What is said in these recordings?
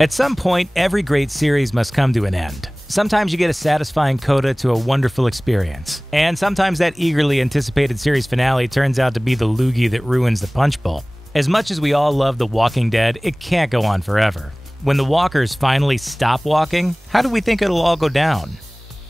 At some point, every great series must come to an end. Sometimes you get a satisfying coda to a wonderful experience, and sometimes that eagerly anticipated series finale turns out to be the loogie that ruins the punch bowl. As much as we all love The Walking Dead, it can't go on forever. When the walkers finally stop walking, how do we think it'll all go down?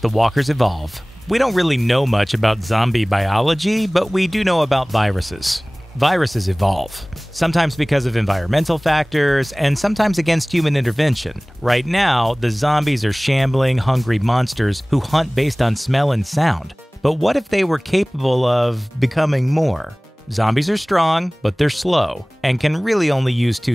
The walkers evolve. We don't really know much about zombie biology, but we do know about viruses viruses evolve, sometimes because of environmental factors and sometimes against human intervention. Right now, the zombies are shambling, hungry monsters who hunt based on smell and sound. But what if they were capable of becoming more? Zombies are strong, but they're slow, and can really only use two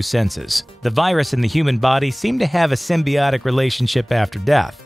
senses. The virus in the human body seem to have a symbiotic relationship after death.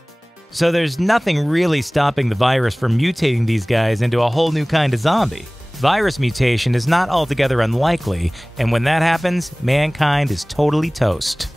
So there's nothing really stopping the virus from mutating these guys into a whole new kind of zombie virus mutation is not altogether unlikely, and when that happens, mankind is totally toast.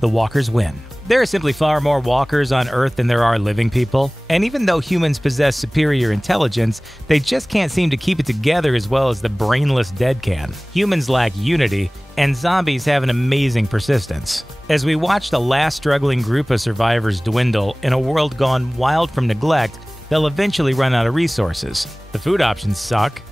The walkers win. There are simply far more walkers on Earth than there are living people, and even though humans possess superior intelligence, they just can't seem to keep it together as well as the brainless dead can. Humans lack unity, and zombies have an amazing persistence. As we watch the last struggling group of survivors dwindle in a world gone wild from neglect, they'll eventually run out of resources. The food options suck,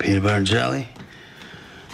Peanut butter and jelly,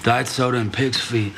diet soda, and pig's feet.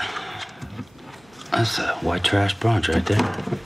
That's a white trash brunch right there.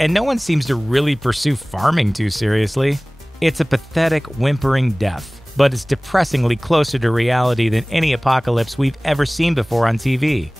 And no one seems to really pursue farming too seriously. It's a pathetic, whimpering death, but it's depressingly closer to reality than any apocalypse we've ever seen before on TV.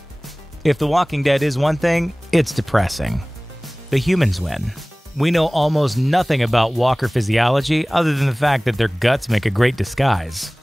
If The Walking Dead is one thing, it's depressing. The humans win. We know almost nothing about walker physiology other than the fact that their guts make a great disguise.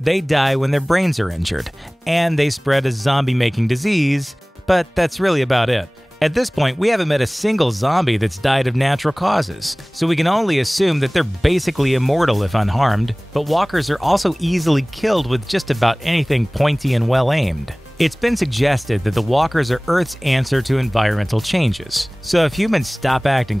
They die when their brains are injured, and they spread a zombie making disease, but that's really about it. At this point, we haven't met a single zombie that's died of natural causes, so we can only assume that they're basically immortal if unharmed, but walkers are also easily killed with just about anything pointy and well aimed. It's been suggested that the walkers are Earth's answer to environmental changes. So if humans stop acting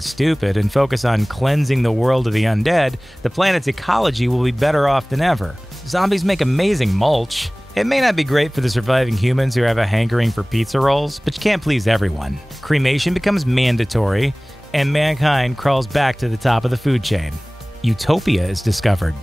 stupid and focus on cleansing the world of the undead, the planet's ecology will be better off than ever. Zombies make amazing mulch. It may not be great for the surviving humans who have a hankering for pizza rolls, but you can't please everyone. Cremation becomes mandatory, and mankind crawls back to the top of the food chain. Utopia is discovered.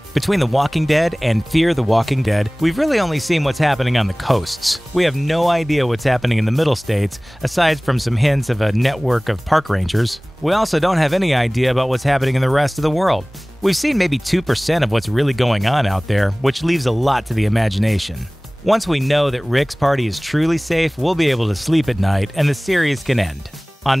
Between The Walking Dead and Fear the Walking Dead, we've really only seen what's happening on the coasts. We have no idea what's happening in the middle states, aside from some hints of a network of park rangers. We also don't have any idea about what's happening in the rest of the world. We've seen maybe 2% of what's really going on out there, which leaves a lot to the imagination. Once we know that Rick's party is truly safe, we'll be able to sleep at night and the series can end. On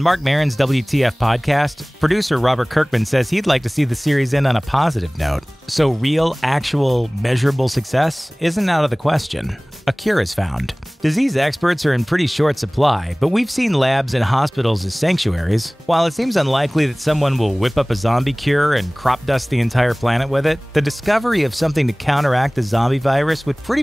Marc Maron's WTF podcast, producer Robert Kirkman says he'd like to see the series end on a positive note. So, real, actual, measurable success isn't out of the question a cure is found. Disease experts are in pretty short supply, but we've seen labs and hospitals as sanctuaries. While it seems unlikely that someone will whip up a zombie cure and crop dust the entire planet with it, the discovery of something to counteract the zombie virus would pretty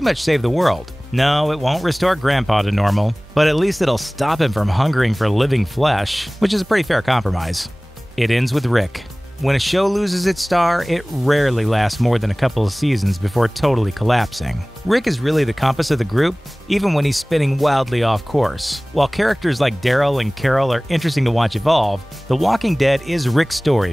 much save the world. No, it won't restore Grandpa to normal, but at least it'll stop him from hungering for living flesh, which is a pretty fair compromise. It ends with Rick, when a show loses its star, it rarely lasts more than a couple of seasons before totally collapsing. Rick is really the compass of the group, even when he's spinning wildly off course. While characters like Daryl and Carol are interesting to watch evolve, The Walking Dead is Rick's story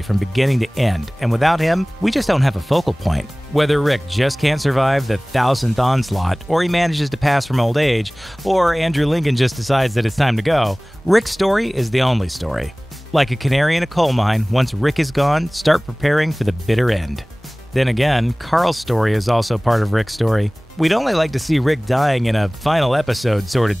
from beginning to end, and without him, we just don't have a focal point. Whether Rick just can't survive the thousandth onslaught, or he manages to pass from old age, or Andrew Lincoln just decides that it's time to go, Rick's story is the only story. Like a canary in a coal mine, once Rick is gone, start preparing for the bitter end. Then again, Carl's story is also part of Rick's story. We'd only like to see Rick dying in a final episode sort of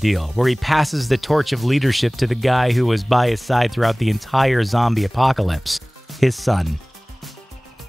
deal, where he passes the torch of leadership to the guy who was by his side throughout the entire zombie apocalypse his son.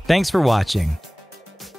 Thanks for watching.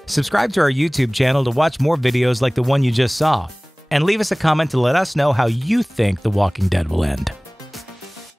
Subscribe to our YouTube channel to watch more videos like the one you just saw, and leave us a comment to let us know how you think The Walking Dead will end.